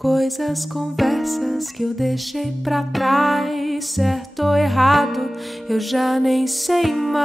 Coisas, conversas que eu deixei pra trás, certo ou errado, eu já nem sei mais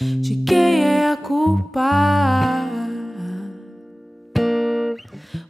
de quem é a culpa.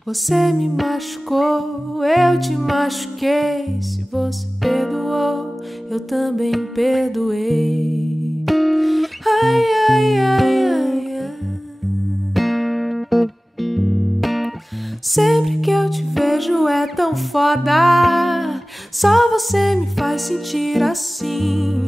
Você me machucou, eu te machuquei. Se você perdoou, eu também perdoei. Ai, ai, ai, Sempre que eu te vejo é tão foda. Só você me faz sentir assim.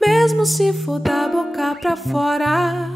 Mesmo se for da boca pra fora,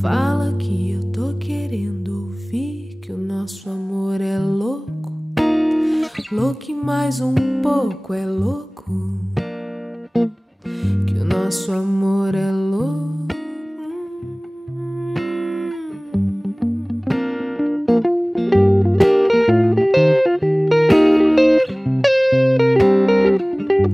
fala que eu tô querendo ouvir que o nosso amor é louco. Louco e mais um pouco é louco. Que o nosso amor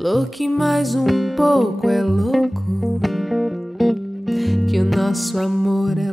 Louco e mais um pouco é louco. Que o nosso amor é